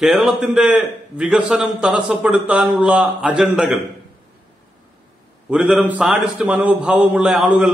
കേരളത്തിന്റെ വികസനം തടസ്സപ്പെടുത്താനുള്ള അജണ്ടകൾ ഒരുതരം സാഡിസ്റ്റ് മനോഭാവമുള്ള ആളുകൾ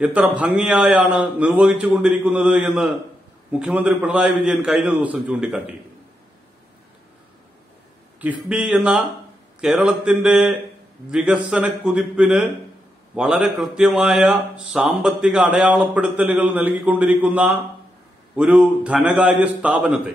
എത്ര ഭംഗിയായാണ് നിർവഹിച്ചുകൊണ്ടിരിക്കുന്നത് എന്ന് മുഖ്യമന്ത്രി പിണറായി വിജയൻ കഴിഞ്ഞ ദിവസം ചൂണ്ടിക്കാട്ടിയിരുന്നു. കിഫ്ബി എന്ന കേരളത്തിന്റെ വികസന കുതിപ്പിന് വളരെ കൃത്യമായ സാമ്പത്തിക അടയാളപ്പെടുത്തലുകൾ നൽകിക്കൊണ്ടിരിക്കുന്ന ഒരു ധനകാര്യ സ്ഥാപനത്തെ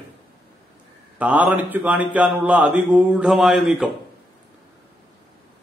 താറടിച്ചു കാണിക്കാനുള്ള അതിഗൂഢമായ നീക്കം.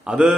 അത്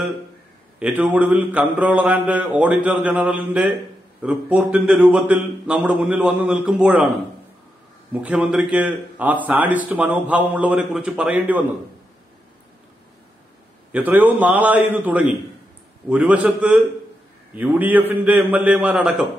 ഏറ്റവും ഒടുവിൽ കൺട്രോളർ ആൻഡ് ഓഡിറ്റർ ജനറലിന്റെ റിപ്പോർട്ടിന്റെ രൂപത്തിൽ നമ്മുടെ മുന്നിൽ വന്നു നിൽക്കുമ്പോഴാണ് മുഖ്യമന്ത്രിക്ക് ആ സാഡിസ്റ്റ് മനോഭാവമുള്ളവരെ കുറിച്ച് പറയേണ്ടി വന്നത്. എത്രയോ നാളായി ഇത് തുടങ്ങി. ഒരു വശത്ത് യു ഡി എഫിന്റെ എം എൽ എമാരടക്കം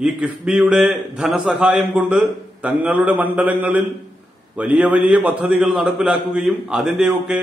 ഈ കിഫ്ബിയുടെ ധനസഹായം കൊണ്ട് തങ്ങളുടെ മണ്ഡലങ്ങളിൽ വലിയ വലിയ പദ്ധതികൾ നടപ്പിലാക്കുകയും അതിന്റെയൊക്കെ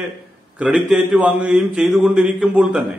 ക്രെഡിറ്റ് ഏറ്റുവാങ്ങുകയും ചെയ്തുകൊണ്ടിരിക്കുമ്പോൾ തന്നെ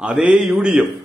അതേ യു ഡി എഫ്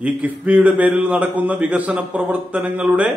ഈ കിഫ്ബിയുടെ പേരിൽ നടക്കുന്ന വികസന പ്രവർത്തനങ്ങളുടെ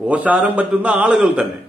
ഓശാരം പറ്റുന്ന ആളുകൾ തന്നെ.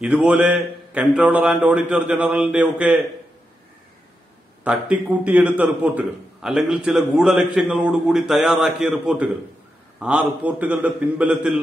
ഇതുപോലെ കൺട്രോളർ ആൻഡ് ഓഡിറ്റർ ജനറലിന്റെ ഒക്കെ തട്ടിക്കൂട്ടിയെടുത്ത റിപ്പോർട്ടുകൾ അല്ലെങ്കിൽ ചില ഗൂഢലക്ഷ്യങ്ങളോടുകൂടി തയ്യാറാക്കിയ റിപ്പോർട്ടുകൾ ആ റിപ്പോർട്ടുകളുടെ പിൻബലത്തിൽ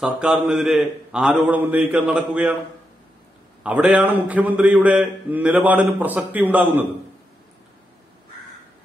സർക്കാരിനെതിരെ ആരോപണം ഉന്നയിക്കാൻ നടക്കുകയാണ്. അവിടെയാണ് മുഖ്യമന്ത്രിയുടെ നിലപാടിന് പ്രസക്തി ഉണ്ടാകുന്നത്.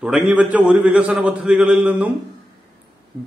തുടങ്ങിവെച്ച ഒരു വികസന പദ്ധതികളിൽ നിന്നും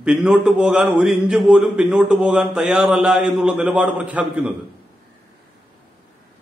പിന്നോട്ട് പോകാൻ ഒരു ഇഞ്ച് പോലും പിന്നോട്ട് പോകാൻ തയ്യാറല്ല എന്നുള്ള നിലപാട് പ്രഖ്യാപിക്കുന്നത്.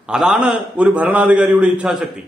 അതാണ് ഒരു ഭരണാധികാരിയുടെ ഇച്ഛാശക്തി.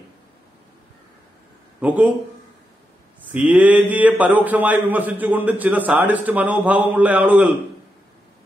നോക്കൂ സി എ ജിയെ പരോക്ഷമായി വിമർശിച്ചുകൊണ്ട് ചില സാഡിസ്റ്റ് മനോഭാവമുള്ള ആളുകൾ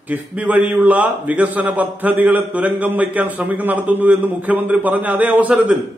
കിഫ്ബി വഴിയുള്ള വികസന പദ്ധതികളെ തുരങ്കം വയ്ക്കാൻ ശ്രമിക്കും നടത്തുന്നു എന്ന് മുഖ്യമന്ത്രി പറഞ്ഞ അതേ അവസരത്തിൽ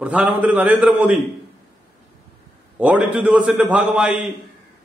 പ്രധാനമന്ത്രി നരേന്ദ്രമോദി ഓഡിറ്റ് ദിവസത്തിന്റെ ഭാഗമായി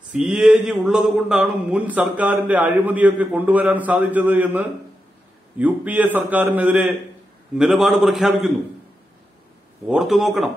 സി എ ജി ഉള്ളതുകൊണ്ടാണ് മുൻ സർക്കാരിന്റെ അഴിമതിയൊക്കെ കൊണ്ടുവരാൻ സാധിച്ചത് എന്ന് യു പി എ സർക്കാരിനെതിരെ നിലപാട് പ്രഖ്യാപിക്കുന്നു. ഓർത്തു നോക്കണം.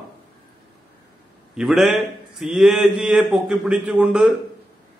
ഇവിടെ സി എ ജിയെ പൊക്കിപ്പിടിച്ചുകൊണ്ട്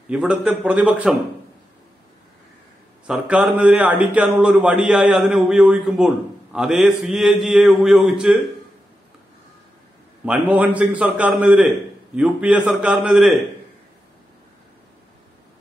ഇവിടത്തെ പ്രതിപക്ഷം സർക്കാരിനെതിരെ അടിക്കാനുള്ള ഒരു വടിയായി അതിനെ ഉപയോഗിക്കുമ്പോൾ അതേ സി എ ജിയെ ഉപയോഗിച്ച് മൻമോഹൻ സിംഗ് സർക്കാരിനെതിരെ യു പി എ സർക്കാരിനെതിരെ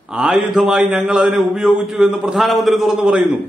ആയുധമായി ഞങ്ങൾ അതിനെ ഉപയോഗിച്ചു എന്ന് പ്രധാനമന്ത്രി തുറന്നു പറയുന്നു.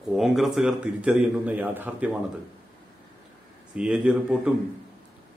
കോൺഗ്രസുകാർ തിരിച്ചറിയേണ്ടുന്ന യാഥാർത്ഥ്യമാണത്. സി എ ജി റിപ്പോർട്ടും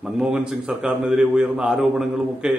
മൻമോഹൻ സിംഗ് സർക്കാരിനെതിരെ ഉയർന്ന ആരോപണങ്ങളുമൊക്കെ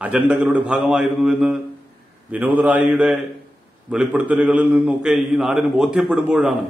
അജണ്ടകളുടെ ഭാഗമായിരുന്നുവെന്ന് വിനോദ് റായിയുടെ വെളിപ്പെടുത്തലുകളിൽ നിന്നൊക്കെ ഈ നാടിന് ബോധ്യപ്പെടുമ്പോഴാണ്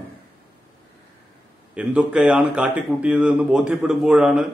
എന്തൊക്കെയാണ് കാട്ടിക്കൂട്ടിയത് എന്ന് ബോധ്യപ്പെടുമ്പോഴാണ്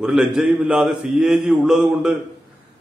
ഒരു ലജ്ജയുമില്ലാതെ സി എ ജി ഉള്ളതുകൊണ്ട്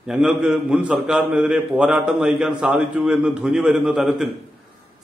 ഞങ്ങൾക്ക് മുൻ സർക്കാരിനെതിരെ പോരാട്ടം നയിക്കാൻ സാധിച്ചു എന്ന് ധ്വനി വരുന്ന തരത്തിൽ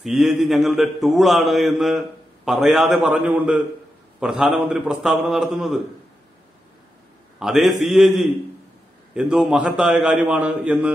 സി എ ജി ഞങ്ങളുടെ ടൂളാണ് എന്ന് പറയാതെ പറഞ്ഞുകൊണ്ട് പ്രധാനമന്ത്രി പ്രസ്താവന നടത്തുന്നത്. അതേ സി എ ജി എന്തോ മഹത്തായ കാര്യമാണ് എന്ന്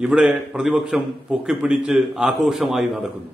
ഇവിടെ പ്രതിപക്ഷം പൊക്കിപ്പിടിച്ച് ആഘോഷമായി നടക്കുന്നു.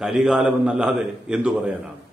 കലികാലമെന്നല്ലാതെ എന്തു പറയാനാണ്?